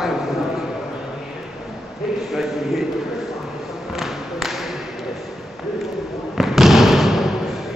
Pai, eles vai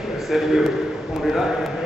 Percebe, meu? Combinado?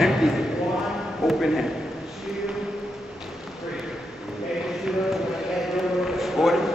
Empty hand. Open hand. Forty.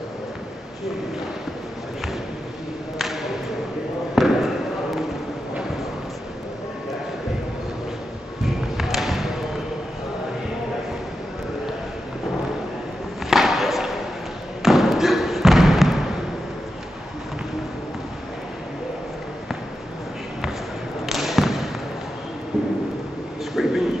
Scraping.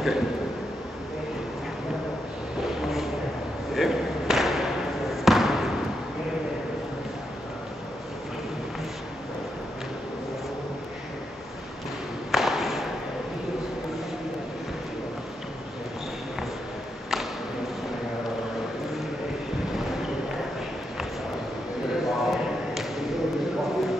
Okay. There.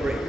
break.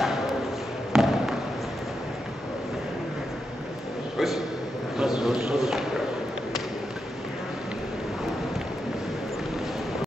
Thank you. Mas